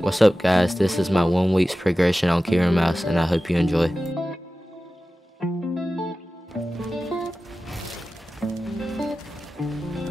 What's up guys, this is my one week's progression on keyboard mouse and I hope you enjoy.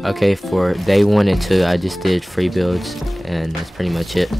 Okay, for day 1 and 2 I just did free builds and that's pretty much it.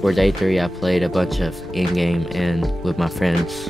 For day 3 I played a bunch of in-game and with my friends.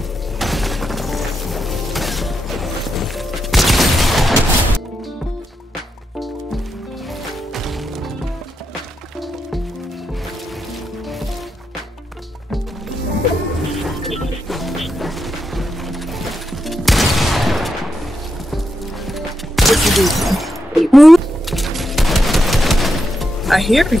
I hear you.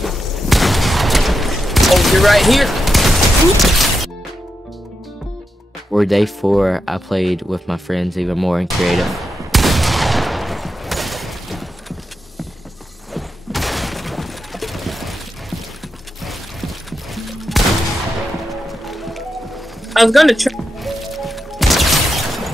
Oh, you're right here. For day 4 I played with my friends even more in creative. I was gonna try.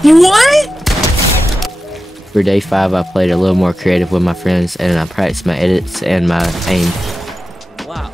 What? For day 5 I played a little more creative with my friends and I practiced my edits and my aim. Wow.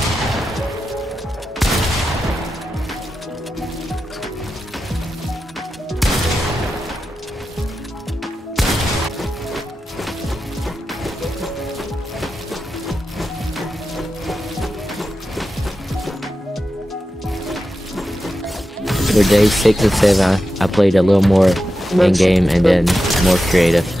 For days 6 and 7 I played a little more in-game and then more creative.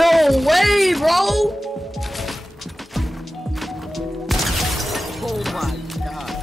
No way, bro. Oh my god.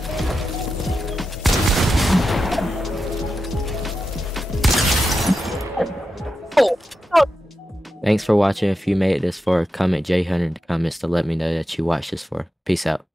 Oh, Thanks for watching. If you made it this far, comment J100 in the comments to let me know that you watched this far. Peace out.